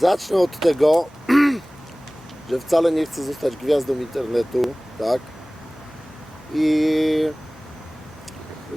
Zacznę od tego, że wcale nie chcę zostać gwiazdą internetu, tak? I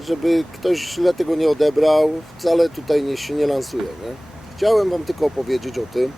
żeby ktoś źle tego nie odebrał, wcale tutaj nie, się nie lansuję, nie? Chciałem Wam tylko opowiedzieć o tym,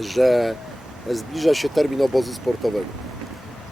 że zbliża się termin obozu sportowego.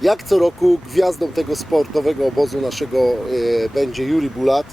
Jak co roku gwiazdą tego sportowego obozu naszego e, będzie Juri Bulat.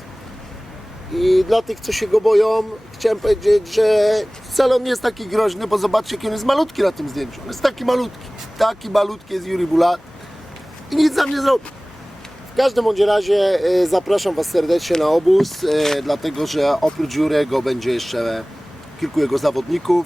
I dla tych, co się go boją, chciałem powiedzieć, że wcale on nie jest taki groźny, bo zobaczcie, on jest malutki na tym zdjęciu. On jest taki malutki, taki malutki jest Juri Bulat i nic nam nie zrobi. W każdym bądź razie e, zapraszam Was serdecznie na obóz, e, dlatego że oprócz Jurego będzie jeszcze kilku jego zawodników.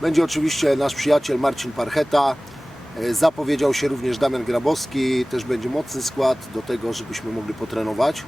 Będzie oczywiście nasz przyjaciel Marcin Parcheta. E, Zapowiedział się również Damian Grabowski. Też będzie mocny skład do tego, żebyśmy mogli potrenować.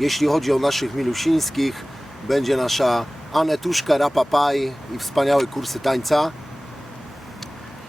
Jeśli chodzi o naszych milusińskich, będzie nasza Anetuszka Rapapaj i wspaniałe kursy tańca.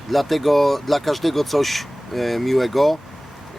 Dlatego dla każdego coś e, miłego.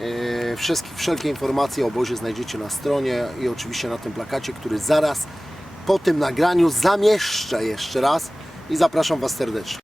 E, wszelkie informacje o obozie znajdziecie na stronie i oczywiście na tym plakacie, który zaraz po tym nagraniu zamieszczę jeszcze raz i zapraszam Was serdecznie.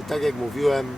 I tak jak mówiłem,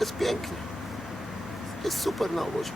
jest pięknie. Jest super na obozie.